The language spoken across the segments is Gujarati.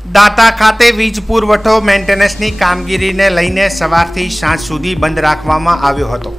દાતા ખાતે વીજ પુરવઠો મેન્ટેનન્સની કામગીરીને લઈને સવારથી સાંજ સુધી બંધ રાખવામાં આવ્યો હતો.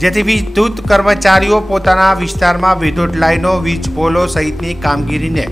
જેથી વિદ્યુત કર્મચારીઓ પોતાના વિસ્તારમાં વિદ્યુત લાઈનો, વીજ પોલો સહિતની કામગીરીને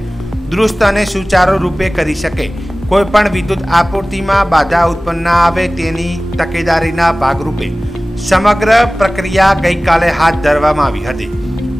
દુરુસ્ત અને સુચારુ રૂપે કરી શકે. કોઈપણ વિદ્યુત આપૂર્તિમાં બાધા ઉત્પન્ન આવે તેની તકેદારીના ભાગરૂપે સમગ્ર પ્રક્રિયા ગઈકાલે હાથ ધરવામાં આવી હતી.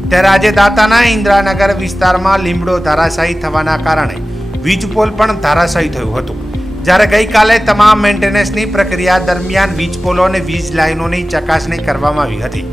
ત્યારે આજે દાતાના ઇન્દ્રાનગર વિસ્તારમાં લીમડો ધરાશાયી થવાના કારણે વીજ પોલ પણ ધરાશાયી થયું હતું. જ્યારે ગઈકાલે તમામ મેન્ટેનન્સની પ્રક્રિયા દરમિયાન વીજ પોલો અને વીજ લાઇનોની ચકાસણી કરવામાં આવી હતી.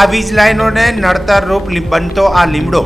આ વીજ લાઇનોને નડતર રૂપ બનતો આ લીમડો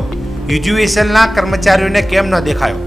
યુજીવીએસએલના કર્મચારીઓને કેમ ન દેખાયો?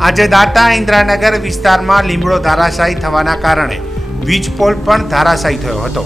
આજે દાતા ઇન્દ્રાનગર વિસ્તારમાં લીમડો ધરાશાયી થવાના કારણે વીજ પોલ પણ ધરાશાયી થયો હતો.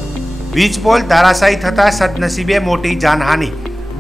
વીજ પોલ ધરાશાયી થતાં સદનસીબે મોટી જાનહાનિ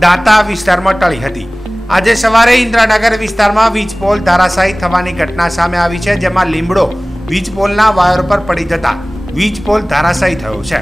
દાતા વિસ્તારમાં ટળી હતી. આજે સવારે ઇન્દ્રાનગર વિસ્તારમાં વીજ પોલ ધરાશાયી થવાની ઘટના સામે આવી છે, જેમાં લીમડો વીજ પોલના વાયર પર પડી જતા વીજ પોલ ધરાશાયી થયો છે.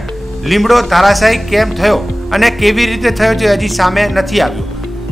લીમડો ધરાશાયી કેમ થયો અને કેવી રીતે થયો છે હજી સામે નથી આવ્યું.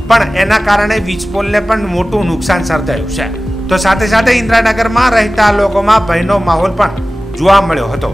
પણ એના કારણે વીજ પોલને પણ મોટું નુકસાન સર્જાયું છે. તો સાથે સાથે ઇન્દ્રાનગરમાં રહેતા લોકોમાં ભયનો માહોલ પણ જોવા મળ્યો હતો.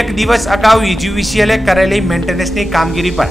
એક દિવસ અગાઉ યુજીવીસીએલે કરેલી મેન્ટેનન્સની કામગીરી પર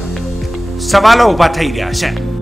સવાલો ઊભા થઈ રહ્યા છે.